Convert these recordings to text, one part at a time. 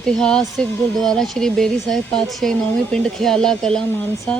ਇਤਿਹਾਸਿਕ ਗੁਰਦੁਆਰਾ ਸ਼੍ਰੀ ਬੇਰੀ ਸਾਹਿਬ ਪਾਤਸ਼ਾਹੀ ਨੌਵੇਂ ਪਿੰਡ ਖਿਆਲਾ ਕਲਾ ਮਾਨਸਾ।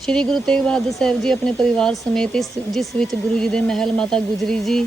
ਸ਼੍ਰੀ ਗੁਰੂ ਤੇਗ ਬਹਾਦਰ ਸਾਹਿਬ ਜੀ ਆਪਣੇ ਪਰਿਵਾਰ ਸਮੇਤ ਇਸ, ਜਿਸ ਵਿੱਚ ਗੁਰੂ ਜੀ ਦੇ ਮਹਿਲ ਮਾਤਾ ਗੁਜਰੀ ਜੀ,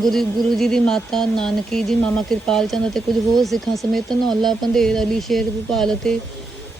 ਗੁਰੂ ਗੁਰੂ ਜੀ ਦੀ ਮਾਤਾ ਨਾਨਕੀ ਜੀ, ਮਾਮਾ ਕਿਰਪਾਲ ਚੰਦ ਅਤੇ ਕੁਝ ਹੋਰ ਸਿੱਖਾਂ ਸਮੇਤ ਧਨੌਲਾ ਪੰਧੇਰ, ਅਲੀ ਸ਼ੇਰ, ਭੋਪਾਲ ਅਤੇ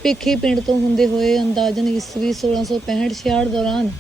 ਭਿੱਖੀ ਪਿੰਡ ਤੋਂ ਹੁੰਦੇ ਹੋਏ ਅੰਦਾਜ਼ਨ ਈਸਵੀ 1665-66 ਦੌਰਾਨ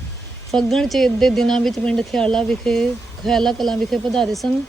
ਫੱਗਣ ਚੇਤ ਦੇ ਦਿਨਾਂ ਵਿੱਚ ਪਿੰਡ ਖਿਆਲਾ ਵਿਖੇ, ਖਿਆਲਾ ਕਲਾਂ ਵਿਖੇ ਪਧਾਰੇ ਸਨ।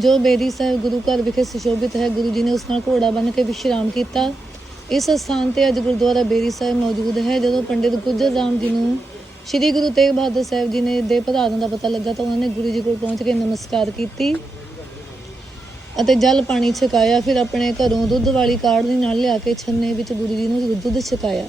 ਜੋ ਬੇਰੀ ਸਾਹਿਬ ਗੁਰੂ ਘਰ ਵਿਖੇ ਸੁਸ਼ੋਭਿਤ ਹੈ, ਗੁਰੂ ਜੀ ਨੇ ਉਸ ਨਾਲ ਘੋੜਾ ਬੰਨ੍ਹ ਕੇ ਵਿਸ਼ਰਾਮ ਕੀਤਾ। ਇਸ ਸਥਾਨ ਤੇ ਅੱਜ ਗੁਰਦੁਆਰਾ ਬੇਰੀ ਸਾਹਿਬ ਮੌਜੂਦ ਹੈ, ਜਦੋਂ ਪੰਡਿਤ ਗੁੱਜਰ ਰਾਮ ਜੀ ਨੂੰ ਸ੍ਰੀ ਗੁਰੂ ਤੇਗ ਬਹਾਦਰ ਸਾਹਿਬ ਜੀ ਨੇ ਦੇ ਪਧਾਰਨ ਦਾ ਪਤਾ ਲੱਗਾ ਤਾਂ ਉਹਨਾਂ ਨੇ ਗੁਰੂ ਜੀ ਕੋਲ ਪਹੁੰਚ ਕੇ ਨਮਸਕਾਰ ਕੀਤੀ ਅਤੇ ਜਲ ਪਾਣੀ ਛਕਾਇਆ, ਫਿਰ ਆਪਣੇ ਘਰੋਂ ਦੁੱਧ ਵਾਲੀ ਕਾੜਨੀ ਨਾਲ ਲਿਆ ਕੇ ਛੰਨੇ ਵਿੱਚ ਗੁਰੂ ਜੀ ਨੂੰ ਦੁੱਧ ਛਕਾਇਆ।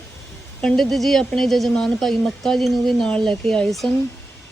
ਪੰਡਿਤ ਜੀ, ਆਪਣੇ ਜਜਮਾਨ ਭਾਈ ਮੱਕਾ ਜੀ ਨੂੰ ਵੀ ਨਾਲ ਲੈ ਕੇ ਆਏ ਸਨ।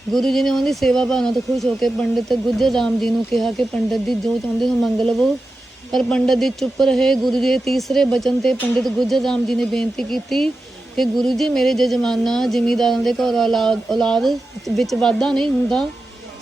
ਗੁਰੂ ਜੀ ਨੇ ਉਹਨਾਂ ਦੀ ਸੇਵਾ ਭਾਵਨਾ ਤੋਂ ਖੁਸ਼ ਹੋ ਕੇ ਪੰਡਿਤ ਗੁੱਜਰ ਰਾਮ ਜੀ ਨੂੰ ਕਿਹਾ ਕਿ ਪੰਡਿਤ ਦੀ ਜੋ ਚਾਹੁੰਦੇ ਹੋ ਮੰਗ ਲਵੋ। ਪਰ ਪੰਡਿਤ ਜੀ ਚੁੱਪ ਰਹੇ। ਗੁਰੂ ਜੀ ਦੇ ਤੀਸਰੇ ਬਚਨ ਤੇ ਪੰਡਿਤ ਗੁੱਜਰ ਰਾਮ ਜੀ ਨੇ ਬੇਨਤੀ ਕੀਤੀ ਕਿ ਗੁਰੂ ਜੀ, ਮੇਰੇ ਜਜਮਾਨਾ, ਜ਼ਿਮੀਦਾਰਾਂ ਦੇ ਘਰ ਔਲਾਦ ਔਲਾਦ ਵਿੱਚ ਵਾਧਾ ਨਹੀਂ ਹੁੰਦਾ।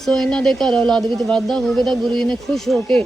ਸੋ ਇਹਨਾਂ ਦੇ ਘਰ ਔਲਾਦ ਵਿੱਚ ਵਾਧਾ ਹੋਵੇ ਤਾਂ ਗੁਰੂ ਜੀ ਨੇ ਖੁਸ਼ ਹੋ ਕੇ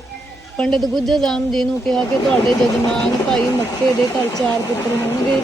ਪੰਡਿਤ ਗੁੱਜਰ ਰਾਮ ਜੀ ਨੂੰ ਕਿਹਾ ਕਿ ਤੁਹਾਡੇ ਜਜਮਾਨ ਭਾਈ ਮੱਕੇ ਦੇ ਘਰ ਚਾਰ ਪੁੱਤਰ ਹੋਣਗੇ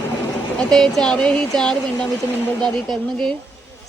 ਅਤੇ ਚਾਰੇ ਹੀ ਚਾਰ ਪਿੰਡਾਂ ਵਿੱਚ ਨੰਬਰਦਾਰੀ ਕਰਨਗੇ।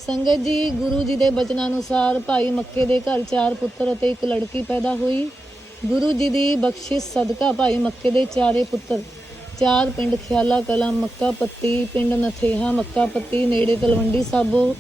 ਸੰਗਤ ਜੀ, ਗੁਰੂ ਜੀ ਦੇ ਬਚਨਾਂ ਅਨੁਸਾਰ ਭਾਈ ਮੱਕੇ ਦੇ ਘਰ ਚਾਰ ਪੁੱਤਰ ਅਤੇ ਇੱਕ ਲੜਕੀ ਪੈਦਾ ਹੋਈ। ਗੁਰੂ ਜੀ ਦੀ ਬਖਸ਼ਿਸ਼ ਸਦਕਾ ਭਾਈ ਮੱਕੇ ਦੇ ਚਾਰੇ ਪੁੱਤਰ। ਚਾਰ ਪਿੰਡ ਖਿਆਲਾ, ਕਲਾਂ, ਮੱਕਾ ਪੱਤੀ, ਪਿੰਡ ਨਥੇਹਾ, ਮੱਕਾ ਪੱਤੀ, ਨੇੜੇ ਤਲਵੰਡੀ ਸਾਬੋ,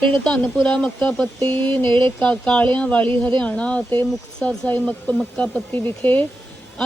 ਪਿੰਡ ਧੰਨਪੁਰਾ, ਮੱਕਾ ਪੱਤੀ, ਨੇੜੇ ਕਾ- ਕਾਲਿਆਂ ਵਾਲੀ ਹਰਿਆਣਾ ਅਤੇ ਮੁਕਤਸਰ ਸਾਹਿਬ ਮੱਕ- ਮੱਕਾ ਪੱਤੀ ਵਿਖੇ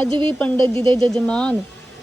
ਅੱਜ ਵੀ ਪੰਡਤ ਜੀ ਦੇ ਜਜਮਾਨ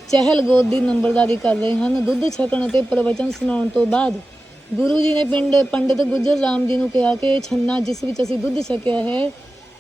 ਚਹਿਲ ਗੋਦ ਦੀ ਨੰਬਰਦਾਰੀ ਕਰ ਰਹੇ ਹਨ। ਦੁੱਧ ਛਕਣ ਅਤੇ ਪ੍ਰਵਚਨ ਸੁਣਾਉਣ ਤੋਂ ਬਾਅਦ ਗੁਰੂ ਜੀ ਨੇ ਪਿੰਡ ਪੰਡਿਤ ਗੁੱਜਰ ਰਾਮ ਜੀ ਨੂੰ ਕਿਹਾ ਕਿ ਛੰਨਾ ਜਿਸ ਵਿੱਚ ਅਸੀਂ ਦੁੱਧ ਛਕਿਆ ਹੈ,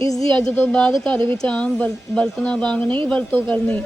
ਇਸ ਦੀ ਅੱਜ ਤੋਂ ਬਾਅਦ ਘਰ ਵਿੱਚ ਆਮ ਬਰ- ਬਰਤਨਾਂ ਵਾਂਗ ਨਹੀਂ ਵਰਤੋਂ ਕਰਨੀ।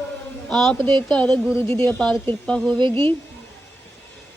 ਆਪ ਦੇ ਘਰ ਗੁਰੂ ਜੀ ਦੀ ਅਪਾਰ ਕਿਰਪਾ ਹੋਵੇਗੀ।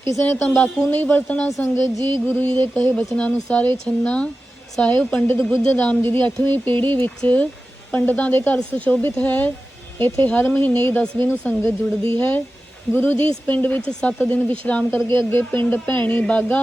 ਕਿਸੇ ਨੇ ਤੰਬਾਕੂ ਨਹੀਂ ਵਰਤਣਾ, ਸੰਗਤ ਜੀ, ਗੁਰੂ ਜੀ ਦੇ ਕਹੇ ਬਚਨਾਂ ਅਨੁਸਾਰ ਇਹ ਛੰਨਾ ਸਾਹਿਬ ਪੰਡਿਤ ਗੁੱਜਰ ਰਾਮ ਜੀ ਦੀ 8ਵੀਂ ਪੀੜ੍ਹੀ ਵਿੱਚ ਪੰਡਤਾਂ ਦੇ ਘਰ ਸੁਸ਼ੋਭਿਤ ਹੈ। ਇੱਥੇ ਹਰ ਮਹੀਨੇ ਦੀ 10ਵੀਂ ਨੂੰ ਸੰਗਤ ਜੁੜਦੀ ਹੈ। ਗੁਰੂ ਜੀ ਇਸ ਪਿੰਡ ਵਿੱਚ 7 ਦਿਨ ਵਿਸ਼ਰਾਮ ਕਰਕੇ ਅੱਗੇ ਪਿੰਡ ਭੈਣੀ ਬਾਗਾ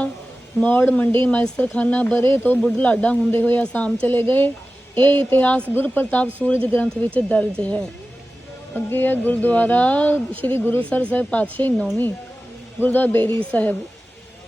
ਮੌੜ ਮੰਡੀ ਮਾਇਸਰਖਾਨਾ ਬਰੇ ਤੋਂ ਬੁਢਲਾਡਾ ਹੁੰਦੇ ਹੋਏ ਆਸਾਮ ਚਲੇ ਗਏ। ਇਹ ਇਤਿਹਾਸ ਗੁਰਪ੍ਰਤਾਪ ਸੂਰਜ ਗ੍ਰੰਥ ਵਿੱਚ ਦਰਜ ਹੈ। ਅੱਗੇ ਹੈ ਗੁਰਦੁਆਰਾ ਸ੍ਰੀ ਗੁਰੂਸਰ ਸਾਹਿਬ ਪਾਤਸ਼ਾਹੀ ਨੌਵੀਂ ਗੁਰਦੁਆਰਾ ਬੇਰੀ ਸਾਹਿਬ।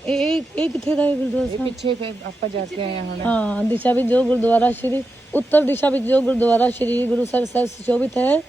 ਇਹ ਇਹ ਕਿੱਥੇ ਦਾ ਹੈ ਗੁਰਦੁਆਰਾ ਸਾਹਿਬ? ਪਿੱਛੇ ਤੇ ਆਪਾਂ ਜਾ ਕੇ ਆਏ ਹਾਂ ਹੁਣ। ਹਾਂ ਦਿਸ਼ਾ ਵਿੱਚ ਜੋ ਗੁਰਦੁਆਰਾ ਸ਼੍ਰੀ ਉੱਤਰ ਦਿਸ਼ਾ ਵਿੱਚ ਜੋ ਗੁਰਦੁਆਰਾ ਸ਼੍ਰੀ ਗੁਰੂਸਰ ਸਾਹਿਬ ਸੁਸ਼ੋਭਿਤ ਹੈ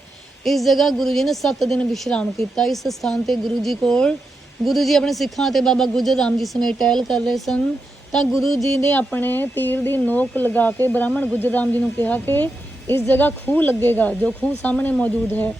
ਇਸ ਜਗ੍ਹਾ ਗੁਰੂ ਜੀ ਨੇ 7 ਦਿਨ ਵਿਸ਼ਰਾਮ ਕੀਤਾ। ਇਸ ਸਥਾਨ ਤੇ ਗੁਰੂ ਜੀ ਕੋਲ ਗੁਰੂ ਜੀ ਆਪਣੇ ਸਿੱਖਾਂ ਤੇ ਬਾਬਾ ਗੁਜਰ ਰਾਮ ਜੀ ਸਮੇਤ ਟਹਿਲ ਕਰ ਰਹੇ ਸਨ। ਤਾਂ ਗੁਰੂ ਜੀ ਨੇ ਆਪਣੇ ਤੀਰ ਦੀ ਨੋਕ ਲਗਾ ਕੇ ਬ੍ਰਾਹਮਣ ਗੁਜਰ ਰਾਮ ਜੀ ਨੂੰ ਕਿਹਾ ਕਿ ਇਸ ਜਗ੍ਹਾ ਖੂਹ ਲੱਗੇਗਾ, ਜੋ ਖੂਹ ਸਾਹਮਣੇ ਮੌਜੂਦ ਹੈ।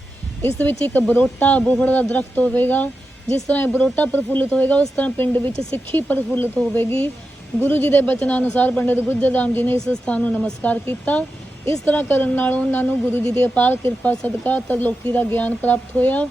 ਇਸ ਵਿੱਚ ਇੱਕ ਬਰੋਟਾ ਬੋਹੜ ਦਾ ਦਰਖਤ ਹੋਵੇਗਾ। ਜਿਸ ਤਰ੍ਹਾਂ ਇਹ ਬਰੋਟਾ ਪ੍ਰਫੁੱਲਿਤ ਹੋਏਗਾ ਉਸ ਤਰ੍ਹਾਂ ਪਿੰਡ ਵਿੱਚ ਸਿੱਖੀ ਪ੍ਰਫੁੱਲਿਤ ਹੋਵੇਗੀ। ਗੁਰੂ ਜੀ ਦੇ ਬਚਨਾਂ ਅਨੁਸਾਰ ਪੰਡਿਤ ਗੁੱਜਰ ਰਾਮ ਜੀ ਨੇ ਇਸ ਸਥਾਨ ਨੂੰ ਨਮਸਕਾਰ ਕੀਤਾ। ਇਸ ਤਰ੍ਹਾਂ ਕਰਨ ਨਾਲ ਉਹਨਾਂ ਨੂੰ ਗੁਰੂ ਜੀ ਦੀ ਅਪਾਰ ਕਿਰਪਾ, ਸਦਕਾ ਤਰਲੋਕੀ ਦਾ ਗਿਆਨ ਪ੍ਰਾਪਤ ਹੋਇਆ।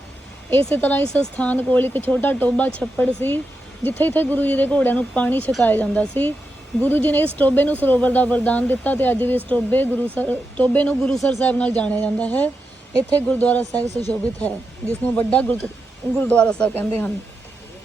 ਇਸੇ ਤਰ੍ਹਾਂ ਇਸ ਸਥਾਨ ਕੋਲ ਇੱਕ ਛੋਟਾ ਟੋਬਾ ਛੱਪੜ ਸੀ, ਜਿੱਥੇ ਇੱਥੇ ਗੁਰੂ ਜੀ ਦੇ ਘੋੜਿਆਂ ਨੂੰ ਪਾਣੀ ਛਕਾਇਆ ਜਾਂਦਾ ਸੀ। ਗੁਰੂ ਜੀ ਨੇ ਇਸ ਟੋਬੇ ਨੂੰ ਸਰੋਵਰ ਦਾ ਵਰਦਾਨ ਦਿੱਤਾ ਤੇ ਅੱਜ ਵੀ ਇਸ ਟੋਬੇ ਗੁਰੂ ਸਰ ਟੋਬੇ ਨੂੰ ਗੁਰੂਸਰ ਸਾਹਿਬ ਨਾਲ ਜਾਣਿਆ ਜਾਂਦਾ ਹੈ। ਇੱਥੇ ਗੁਰਦੁਆਰਾ ਸਾਹਿਬ ਸੁਸ਼ੋਭਿਤ ਹੈ, ਜਿਸ ਨੂੰ ਵੱਡਾ ਗੁਰਦ- ਗੁਰਦੁਆਰਾ ਸਾਹਿਬ ਕਹਿੰਦੇ ਹਨ।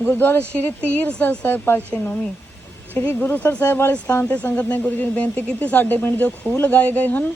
ਗੁਰਦੁਆਰਾ ਸ਼੍ਰੀ ਤੀਰਸਰ ਸਾਹਿਬ ਪਾਤਸ਼ਾਹ ਨੌਵੀਂ। ਸ਼੍ਰੀ ਗੁਰੂਸਰ ਸਾਹਿਬ ਵਾਲੇ ਸਥਾਨ ਤੇ ਸੰਗਤ ਨੇ ਗੁਰੂ ਜੀ ਨੂੰ ਬੇਨਤੀ ਕੀਤੀ, ਸਾਡੇ ਪਿੰਡ ਜੋ ਖੂਹ ਲਗਾਏ ਗਏ ਹਨ,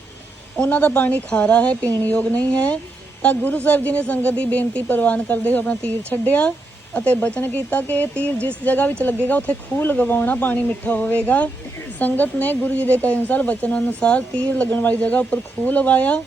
ਉਹਨਾਂ ਦਾ ਪਾਣੀ ਖਾਰਾ ਹੈ ਪੀਣ ਯੋਗ ਨਹੀਂ ਹੈ। ਤਾਂ ਗੁਰੂ ਸਾਹਿਬ ਜੀ ਨੇ ਸੰਗਤ ਦੀ ਬੇਨਤੀ ਪ੍ਰਵਾਨ ਕਰਦੇ ਹੋਏ ਆਪਣਾ ਤੀਰ ਛੱਡਿਆ ਅਤੇ ਬਚਨ ਕੀਤਾ ਕਿ ਇਹ ਤੀਰ ਜਿਸ ਜਗ੍ਹਾ ਵਿੱਚ ਲੱਗੇਗਾ, ਉੱਥੇ ਖੂਹ ਲਗਵਾਉਣਾ, ਪਾਣੀ ਮਿੱਠਾ ਹੋਵੇਗਾ। ਸੰਗਤ ਨੇ ਗੁਰੂ ਜੀ ਦੇ ਕਹੇ ਅਨੁਸਾਰ ਬਚਨ ਅਨੁਸਾਰ ਤੀਰ ਲੱਗਣ ਵਾਲੀ ਜਗ੍ਹਾ ਉੱਪਰ ਖੂਹ ਲਵਾਇਆ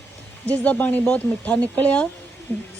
ਜਿਸ ਦਾ ਪਾਣੀ ਬਹੁਤ ਮਿੱਠਾ ਨਿਕਲਿਆ।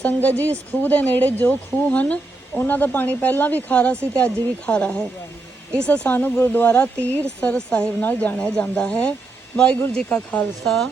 ਸੰਗਤ ਜੀ, ਇਸ ਖੂਹ ਦੇ ਨੇੜੇ ਜੋ ਖੂਹ ਹਨ, ਉਹਨਾਂ ਦਾ ਪਾਣੀ ਪਹਿਲਾਂ ਵੀ ਖਾਰਾ ਸੀ ਤੇ ਅੱਜ ਵੀ ਖਾਰਾ ਹੈ। ਇਸ ਸਾਨੂੰ ਗੁਰਦੁਆਰਾ ਤੀਰ ਸਰ ਸਾਹਿਬ ਨਾਲ ਜਾਣਿਆ ਜਾਂਦਾ ਹੈ। ਵਾਹਿਗੁਰੂ ਜੀ ਕਾ ਖਾਲਸਾ,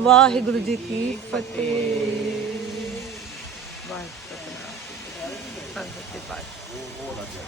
ਵਾਹਿਗੁਰੂ ਜੀ ਕੀ ਫਤਿਹ।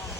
ਇਹ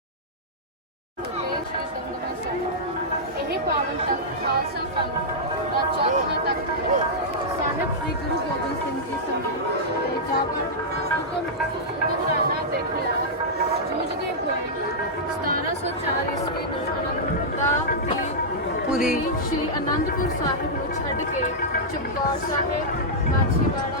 ਚਮਕੌਰ ਸਾਹਿਬ ਮਾਛੀਵਾੜਾ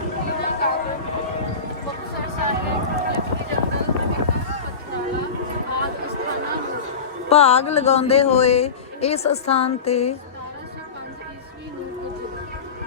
ਕੀੜਾ ਕਾਬਲ ਮੁਕਤਸਰ ਸਾਹਿਬ ਜੰਗਲ ਪਤਨਾਲਾ ਆਦਿ ਸਥਾਨਾਂ ਨੂੰ ਭਾਗ ਲਗਾਉਂਦੇ ਹੋਏ ਇਸ ਸਥਾਨ ਤੇ 1705 ਈਸਵੀ ਨੂੰ ਪੁੱਜੇ।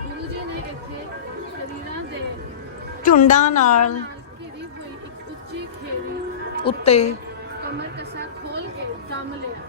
ਗੁਰੂ ਜੀ ਨੇ ਇੱਥੇ ਸ਼ਰੀਰਾਂ ਦੇ ਝੁੰਡਾਂ ਨਾਲ ਨਾਲ ਘਿਰੀ ਹੋਈ ਇੱਕ ਉੱਚੀ ਖੇੜੀ ਉੱਤੇ ਕਮਰ ਕਸਾ ਖੋਲ ਕੇ ਦਮ ਲਿਆ।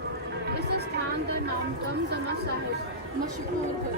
ਇਸ ਸਥਾਨ ਦਾ ਨਾਮ ਦਮਦਮਾ ਸਾਹਿਬ ਮਸ਼ਹੂਰ ਹੋਇਆ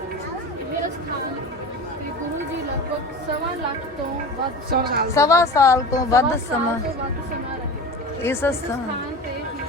ਇਹ ਸਥਾਨ ਤੇ ਗੁਰੂ ਜੀ ਲਗਭਗ ਸਵਾ ਲੱਖ ਤੋਂ ਵੱਧ ਸਮਾਂ ਸਵਾ ਸਾਲ ਤੋਂ ਵੱਧ ਸਮਾਂ ਸਾਲ ਤੋਂ ਵੱਧ ਸਮਾਂ ਰਹੇ ਇਸ ਸਥਾਨ ਤੇ ਹੀ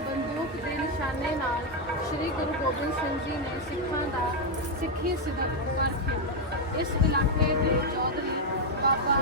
ਬੰਦੂਕ ਦੇ ਨਿਸ਼ਾਨੇ ਨਾਲ ਸ੍ਰੀ ਗੁਰੂ ਗੋਬਿੰਦ ਸਿੰਘ ਜੀ ਨੇ ਸਿੱਖਾਂ ਦਾ ਸਿੱਖੀ ਸਿਦਕ ਵਰਖਿਆ ਇਸ ਇਲਾਕੇ ਦੇ ਚੌਧਰੀ ਬਾਬਾ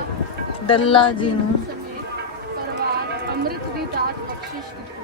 ਡੱਲਾ ਜੀ ਨੂੰ ਪਰਿਵਾਰ ਅੰਮ੍ਰਿਤ ਦੀ ਦਾਤ ਬਖਸ਼ਿਸ਼ ਕੀਤੀ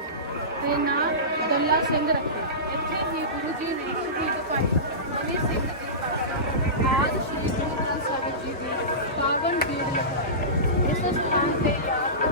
ਤੇ ਨਾਂ ਦੱਲਾ ਸਿੰਘ ਰੱਖੇ ਇੱਥੇ ਹੀ ਗੁਰੂ ਜੀ ਨੇ ਸ਼ਹੀਦ ਭਾਈ ਮਨੀ ਸਿੰਘ ਜੀ ਪਾਸੋਂ ਆਦ ਸ਼੍ਰੀ ਗੁਰੂ ਗ੍ਰੰਥ ਸਾਹਿਬ ਜੀ ਦੀ ਕਾਵਨ ਬੀੜ ਲਗਾਈ ਇਸ ਸਥਾਨ ਤੇ ਯਾਦ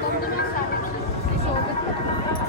ਦਮਦਮਾ ਸਾਹਿਬ ਸੁਸ਼ੋਭਿਤ ਹੈ।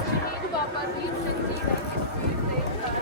ਸ਼ਹੀਦ ਬਾਬਾ ਦੀਪ ਸਿੰਘ ਜੀ ਨੇ ਇਸ ਪੀੜ ਦੇ ਕਰ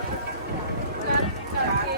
ਕਰਕੇ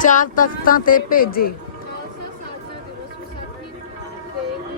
ਚਾਰ ਤਖਤਾਂ ਤੇ ਭੇਜੇ।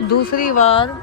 ਦੂਸਰੀ ਵਾਰ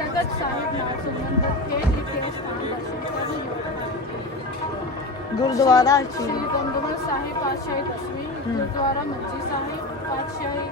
ਤਖਤ ਸਾਹਿਬ ਨਾਲ ਸੰਬੰਧਿਤ ਹੇਠ ਲਿਖੇ ਸਥਾਨ ਦਰਸ਼ਨ ਕਰਨ ਯੋਗ ਹਨ ਗੁਰਦੁਆਰਾ ਸ਼੍ਰੀ ਦਮਦਮਾ ਸਾਹਿਬ ਪਾਤਸ਼ਾਹੀ ਦਸਵੀਂ ਗੁਰਦੁਆਰਾ ਮੰਜੀ ਸਾਹਿਬ ਪਾਤਸ਼ਾਹੀ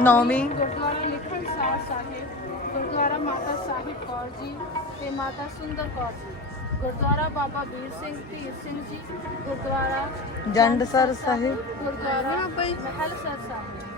ਨੌਵੀਂ, ਗੁਰਦੁਆਰਾ ਲਿਖਣ ਸਾਰ ਸਾਹਿਬ ਗੁਰਦੁਆਰਾ ਮਾਤਾ ਸਾਹਿਬ ਕੌਰ ਜੀ ਤੇ ਮਾਤਾ ਸੁੰਦਰ ਕੌਰ ਜੀ ਗੁਰਦੁਆਰਾ ਬਾਬਾ ਵੀਰ ਸਿੰਘ ਧੀਰ ਸਿੰਘ ਜੀ ਗੁਰਦੁਆਰਾ ਜੰਡਸਰ ਸਾਹਿਬ ਗੁਰਦੁਆਰਾ ਮਹਿਲਸਰ ਸਾਹਿਬ ਸ਼ਸਤਰ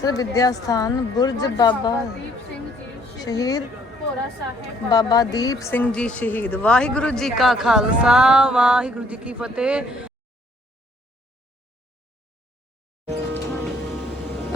ਸਰ ਵਿਦਿਆ ਸਥਾਨ ਬੁਰਜ ਬਾਬਾ ਦੀਪ ਸਿੰਘ ਜੀ ਸ਼ਹੀਦ ਭੋਰਾ ਸਾਹਿਬ ਬਾਬਾ ਦੀਪ ਸਿੰਘ ਜੀ ਸ਼ਹੀਦ। ਵਾਹਿਗੁਰੂ ਜੀ ਕਾ ਖਾਲਸਾ ਵਾਹਿਗੁਰੂ ਜੀ ਕੀ ਫਤਿਹ।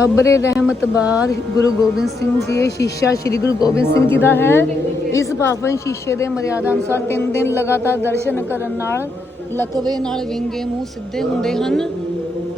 ਅਬਰੇ ਰਹਿਮਤ ਬਾਦ ਗੁਰੂ ਗੋਬਿੰਦ ਸਿੰਘ ਜੀ ਇਹ ਸ਼ੀਸ਼ਾ ਸ੍ਰੀ ਗੁਰੂ ਗੋਬਿੰਦ ਸਿੰਘ ਜੀ ਦਾ ਹੈ। ਇਸ ਪਾਵਨ ਸ਼ੀਸ਼ੇ ਦੇ ਮਰਿਆਦਾ ਅਨੁਸਾਰ ਤਿੰਨ ਦਿਨ ਲਗਾਤਾਰ ਦਰਸ਼ਨ ਕਰਨ ਨਾਲ ਲਕਵੇ ਨਾਲ ਵਿੰਗੇ ਮੂੰਹ ਸਿੱਧੇ ਹੁੰਦੇ ਹਨ।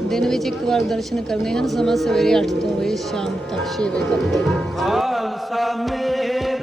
ਦਿਨ ਵਿੱਚ ਇੱਕ ਵਾਰ ਦਰਸ਼ਨ ਕਰਨੇ ਹਨ, ਸਮਾਂ ਸਵੇਰੇ 8 ਤੋਂ ਵਜੇ, ਸ਼ਾਮ ਤੱਕ 6 ਵਜੇ ਤੱਕ। ਖਾਲਸਾ ਮੇਰੋ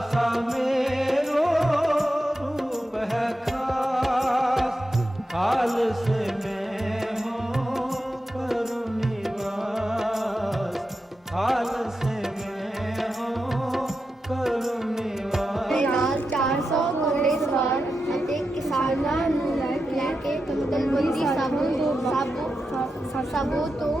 ਸਾਬੋ ਸਾਬੋ ਤੋਂ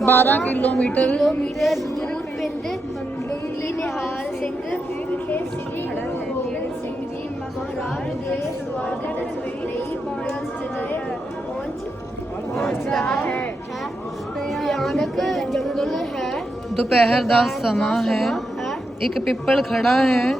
12 ਕਿਲੋਮੀਟਰ ਕਿਲੋਮੀਟਰ ਦੂਰ ਪਿੰਡ ਡੁੰਗਲੀ ਨਿਹਾਲ ਸਿੰਘ ਵਿਖੇ ਸ੍ਰੀ ਗੁਰੂ ਗੋਬਿੰਦ ਸਿੰਘ ਜੀ ਮਹਾਰਾਜ ਦੇ ਸਵਾਗਤ ਲਈ ਪਹੁੰਚ ਪਹੁੰਚ ਪਹੁੰਚ ਰਹਾ ਹੈ ਭਿਆਨਕ ਜੰਗਲ ਹੈ ਦੁਪਹਿਰ ਦਾ ਸਮਾਂ ਹੈ ਹੈ ਇੱਕ ਪਿੱਪਲ ਖੜਾ ਹੈ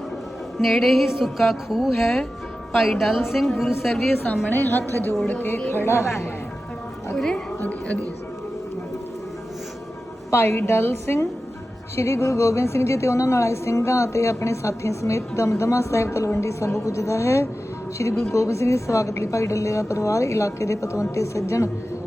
ਨੇੜੇ ਹੀ ਸੁੱਕਾ ਖੂਹ ਹੈ ਭਾਈ ਡਲ ਸਿੰਘ ਗੁਰੂ ਸਾਹਿਬ ਜੀ ਦੇ ਸਾਹਮਣੇ ਹੱਥ ਜੋੜ ਕੇ ਖੜਾ ਹੈ ਅੱਗੇ ਅੱਗੇ- ਅੱਗੇ ਭਾਈ ਡਲ ਸਿੰਘ, ਸ੍ਰੀ ਗੁਰੂ ਗੋਬਿੰਦ ਸਿੰਘ ਜੀ ਤੇ ਉਹਨਾਂ ਨਾਲ ਆਏ ਸਿੰਘਾਂ ਅਤੇ ਆਪਣੇ ਸਾਥੀਆਂ ਸਮੇਤ ਦਮਦਮਾ ਸਾਹਿਬ ਤਲਵੰਡੀ ਸਾਬੋ ਪੁੱਜਦਾ ਹੈ। ਸ੍ਰੀ ਗੁਰੂ ਗੋਬਿੰਦ ਸਿੰਘ ਜੀ ਸਵਾਗਤ ਲਈ ਭਾਈ ਡੱਲੇ ਦਾ ਪਰਿਵਾਰ, ਇਲਾਕੇ ਦੇ ਪਤਵੰਤੇ, ਸੱਜਣ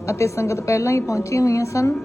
ਅਤੇ ਸੰਗਤ ਪਹਿਲਾਂ ਹੀ ਪਹੁੰਚੀਆਂ ਹੋਈਆਂ ਸਨ।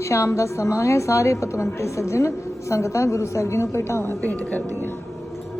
ਸ਼ਾਮ ਦਾ ਸਮਾਂ ਹੈ, ਸਾਰੇ ਪਤਵੰਤੇ, ਸੱਜਣ ਸੰਗਤਾਂ ਗੁਰੂ ਸਾਹਿਬ ਜੀ ਨੂੰ ਭੇਟਾਵਾਂ ਭੇਟ ਕਰਦੀਆਂ।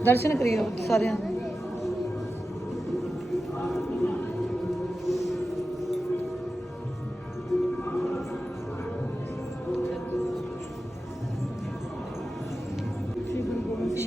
ਦਰਸ਼ਨ ਕਰੀਓ ਸਾਰਿਆਂ।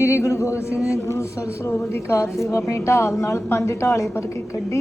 ਸ਼੍ਰੀ ਗੁਰੂ ਗੋਬਿੰਦ ਸਿੰਘ ਨੇ ਗੁਰੂ ਸਰ ਸਰੋਵਰ ਦੀ ਕਾਰ ਸੇਵਾ ਆਪਣੀ ਢਾਲ ਨਾਲ ਪੰਜ ਢਾਲੇ ਭਰ ਕੇ ਕੱਢੀ।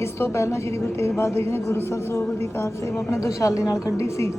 ਇਸ ਤੋਂ ਪਹਿਲਾਂ ਸ਼੍ਰੀ ਗੁਰੂ ਤੇਗ ਬਹਾਦਰ ਜੀ ਨੇ ਗੁਰੂ ਸਰ ਦੀ ਕਾਰ ਸੇਵਾ ਆਪਣੇ ਦੁਸ਼ਾਲੇ ਨਾਲ ਕੱਢੀ ਸੀ।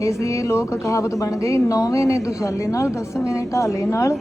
ਇਸ ਲਈ ਇਹ ਲੋਕ ਕਹਾਵਤ ਬਣ ਗਈ, ਨੌਵੇਂ ਨੇ ਦੁਸ਼ਾਲੇ ਨਾਲ, ਦਸਵੇਂ ਨੇ ਢਾਲੇ ਨਾਲ।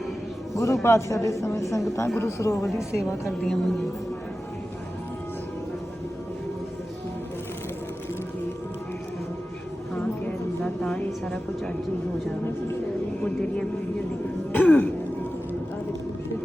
ਗੁਰੂ ਪਾਤਸ਼ਾਹ ਦੇ ਸਮੇਂ ਸੰਗਤਾਂ ਗੁਰੂ ਸਰੋਵਰ ਦੀ ਸੇਵਾ ਕਰਦੀਆਂ ਹੋਈਆਂ। ਤਾਂ ਇਹ ਸਾਰਾ ਕੁਝ ਅੱਜ ਹੀ ਹੋ ਜਾਣਾ ਸੀ। ਉਹ ਜਿਹੜੀਆਂ ਵੀਡੀਓ ਨਿਕਲੀਆਂ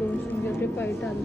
ਦੇਖੋ ਸ਼੍ਰੀ ਗੋਬਿੰਦ ਸਿੰਘ ਜੀ ਆਪਣੇ ਭਾਈ ਢਾਲ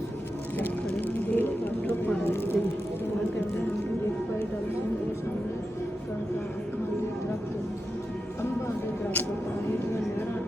ਸਿੰਘ ਖੜੇ ਨੇ ਫੋਟੋ ਪਾਣੀ ਤੇ ਉਹ ਕਹਿੰਦੇ ਹਨ ਕਿ ਭਾਈ ਢਾਲ ਸਿੰਘ ਦੇ ਸਾਹਮਣੇ ਕਣਕਾਂ ਅੱਖਾਂ ਦੇ ਦਰਖਤ ਅੰਬਾਂ ਦੇ ਦਰਖਤ ਪਾਣੀ ਦੀਆਂ ਨਹਿਰਾਂ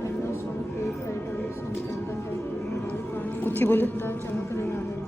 ਇਹਨਾਂ ਸੁਣ ਕੇ ਭਾਈ ਢਾਲ ਸਿੰਘ ਚੰਦਨ ਦੇ ਨਾਲ ਪਾਣੀ ਉੱਚੀ ਬੋਲੋ। ਦਾ ਚਮਕ ਰਿਹਾ ਹੈ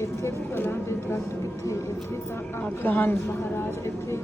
ਇੱਥੇ ਫਲਾਂ ਦੇ ਦਰਖਤ ਕਿੱਥੇ ਇੱਥੇ ਤਾਂ ਆਪ ਕਹਾਣ ਮਹਾਰਾਜ ਇੱਥੇ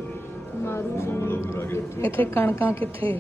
ਮਾਰੂ ਸਿੰਘ ਇੱਥੇ ਕਣਕਾਂ ਕਿੱਥੇ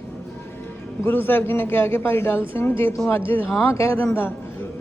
ਗੁਰੂ ਸਾਹਿਬ ਜੀ ਨੇ ਕਿਹਾ ਕਿ ਭਾਈ ਡਲ ਸਿੰਘ, ਜੇ ਤੂੰ ਅੱਜ ਹਾਂ ਕਹਿ ਦਿੰਦਾ,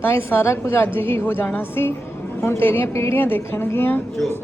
ਤਾਂ ਇਹ ਸਾਰਾ ਕੁਝ ਅੱਜ ਹੀ ਹੋ ਜਾਣਾ ਸੀ। ਹੁਣ ਤੇਰੀਆਂ ਪੀੜ੍ਹੀਆਂ ਦੇਖਣਗੀਆਂ।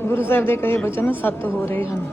ਗੁਰੂ ਸਾਹਿਬ ਦੇ ਕਹੇ ਬਚਨ ਸੱਤ ਹੋ ਰਹੇ ਹਨ।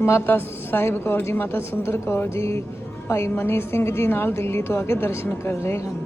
ਮਾਤਾ ਸਾਹਿਬ ਕੌਰ ਜੀ, ਮਾਤਾ ਸੁੰਦਰ ਕੌਰ ਜੀ, ਭਾਈ ਮਨੀ ਸਿੰਘ ਜੀ ਨਾਲ ਦਿੱਲੀ ਤੋਂ ਆ ਕੇ ਦਰਸ਼ਨ ਕਰ ਰਹੇ ਹਨ।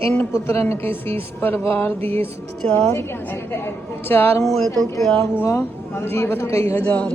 ਇਨ ਪੁੱਤਰਨ ਕੇ ਸੀਸ ਪਰਵਾਰ ਦੀਏ ਸਤਚਾਰ। ਚਾਰ ਮੂਏ ਤੋਂ ਕਿਆ ਹੁਆ ਜੀਵਤ ਕਈ ਹਜ਼ਾਰ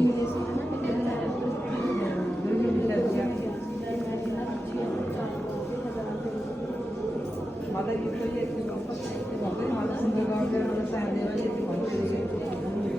ਮਾਤਾ ਜੀ ਤੋਂ ਇੱਥੇ ਮਾਤਾ ਸੁੰਦਰ ਗਾਉਂ ਦੇ ਨਾਲ ਸਾਹਿਬ ਦੇ ਵਾਲੇ ਇੱਥੇ ਪਹੁੰਚੇ ਸੀ ਇੱਥੇ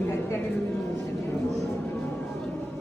ਆ ਕੇ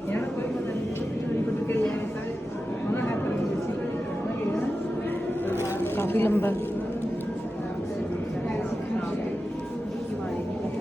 ਇਹਨਾਂ ਕੋਈ ਪਤਾ ਨਹੀਂ ਚੋਰੀ ਕਰ ਕੇ ਲੈ ਆਏ ਸਾਰੇ ਕਾਫੀ ਲੰਬਾ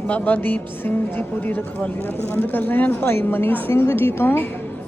ਬਾਬਾ ਦੀਪ ਸਿੰਘ ਜੀ ਪੂਰੀ ਰਖਵਾਲੀ ਦਾ ਪ੍ਰਬੰਧ ਕਰ ਰਹੇ ਹਨ। ਭਾਈ ਮਨੀ ਸਿੰਘ ਜੀ ਤੋਂ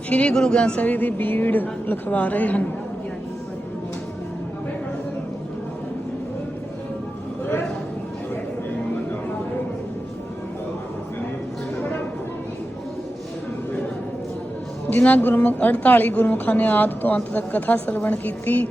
ਸ੍ਰੀ ਗੁਰੂ ਗ੍ਰੰਥ ਸਾਹਿਬ ਦੀ ਬੀੜ ਲਿਖਵਾ ਰਹੇ ਹਨ। ਜਿਨ੍ਹਾਂ ਗੁਰਮੁਖ 48 ਗੁਰਮੁਖਾਂ ਨੇ ਆਦ ਤੋਂ ਅੰਤ ਤੱਕ ਕਥਾ ਸਰਵਣ ਕੀਤੀ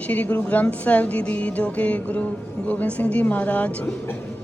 ਸ੍ਰੀ ਗੁਰੂ ਗ੍ਰੰਥ ਸਾਹਿਬ ਜੀ ਦੀ, ਜੋ ਕਿ ਗੁਰੂ ਗੋਬਿੰਦ ਸਿੰਘ ਜੀ ਮਹਾਰਾਜ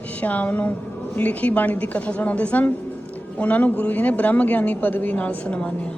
ਸ਼ਾਮ ਨੂੰ ਲਿਖੀ ਬਾਣੀ ਦੀ ਕਥਾ ਸੁਣਾਉਂਦੇ ਸਨ, ਉਹਨਾਂ ਨੂੰ ਗੁਰੂ ਜੀ ਨੇ ਬ੍ਰਹਮ ਗਿਆਨੀ ਪਦਵੀ ਨਾਲ ਸਨਮਾਨਿਆ।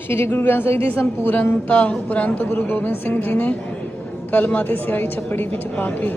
ਸ੍ਰੀ ਗੁਰੂ ਗ੍ਰੰਥ ਸਾਹਿਬ ਦੀ ਸੰਪੂਰਨਤਾ ਉਪਰੰਤ ਗੁਰੂ ਗੋਬਿੰਦ ਸਿੰਘ ਜੀ ਨੇ ਕਲਮਾ ਤੇ ਸਿਆਹੀ ਛੱਪੜੀ ਵਿੱਚ ਪਾ ਕੇ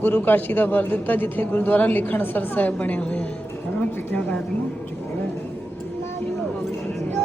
ਗੁਰੂ ਕਾਸ਼ੀ ਦਾ ਵਰ ਦਿੱਤਾ, ਜਿੱਥੇ ਗੁਰਦੁਆਰਾ ਲਿਖਣਸਰ ਸਾਹਿਬ ਬਣਿਆ ਹੋਇਆ ਹੈ ਕਹਿੰਦਾ ਮੈਂ ਚਿੱਠੀਆਂ ਕਰ ਦੂੰ ਨਾਲ ਹਮ? ਹਮ ਹਮ ਹਮ।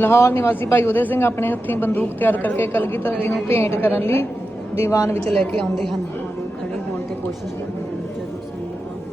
ਲਾਹੌਰ ਨਿਵਾਸੀ ਭਾਈ ਉਦੈ ਸਿੰਘ ਆਪਣੇ ਹੱਥੀਂ ਬੰਦੂਕ ਤਿਆਰ ਕਰਕੇ ਕਲਗੀਧਰ ਨੂੰ ਭੇਂਟ ਕਰਨ ਲਈ ਦੀਵਾਨ ਵਿੱਚ ਲੈ ਕੇ ਆਉਂਦੇ ਹਨ। ਖੜੇ ਹੋਣ ਤੇ ਕੋਸ਼ਿਸ਼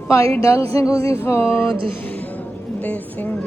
ਭਾਈ ਡਲ ਸਿੰਘ ਉਸਦੀ ਫੌਜ ਦੇ ਸਿੰਘ।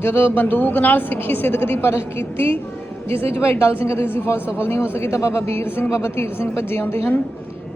ਜਦੋਂ ਬੰਦੂਕ ਨਾਲ ਸਿੱਖੀ ਸਿਦਕ ਦੀ ਪਰਖ ਕੀਤੀ ਜਿਸ ਵਿੱਚ ਭਾਈ ਡਲ ਸਿੰਘ ਦੀ ਫੌਜ ਸਫਲ ਨਹੀਂ ਹੋ ਸਕੀ ਤਾਂ ਬਾਬਾ ਵੀਰ ਸਿੰਘ, ਬਾਬਾ ਧੀਰ ਸਿੰਘ ਭੱਜੇ ਆਉਂਦੇ ਹਨ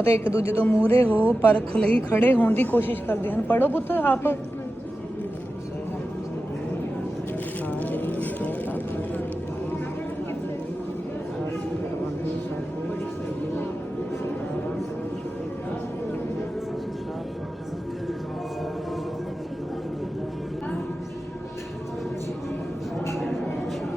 ਅਤੇ ਇੱਕ ਦੂਜੇ ਤੋਂ ਮੂਹਰੇ ਹੋ ਪਰਖ ਲਈ ਖੜੇ ਹੋਣ ਦੀ ਕੋਸ਼ਿਸ਼ ਕਰਦੇ ਹਨ। ਪੜੋ ਪੁੱਤ ਆਪ।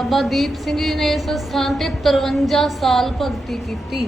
ਬਾਬਾ ਦੀਪ ਸਿੰਘ ਜੀ ਨੇ ਇਸ ਸਥਾਨ ਤੇ 53 ਸਾਲ ਭਗਤੀ ਕੀਤੀ।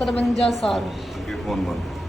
53 ਸਾਲ। ਅੱਗੇ ਫੋਨ ਬੰਦ।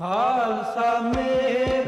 ਖਾਲਸਾ ਮੇਰੇ।